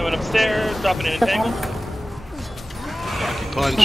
Coming upstairs, dropping an entangle. Rocky punch.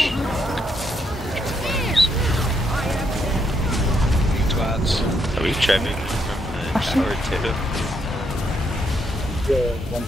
You twats. Are we trebbing from the tower too?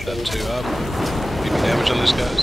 That two up. Maybe damage on these guys.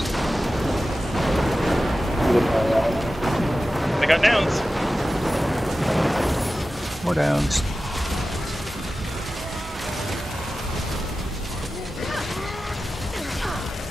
I got downs. More downs.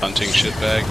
Hunting shitbag.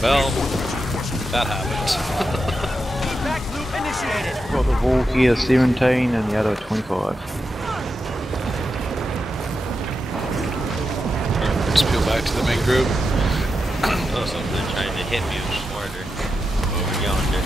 well, that happened. Got the wall here 17 and the other 25. Let's peel back to the main group. Oh, something trying to hit me with mortar. Over yonder.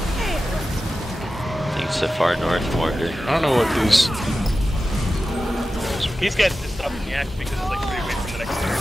I think it's the far north mortar. I don't know what these. He's getting this stuff in the act because it's like three away from the next turn.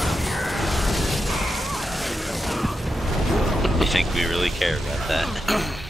You think we really care about that?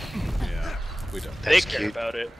Yeah, we don't. They care about it.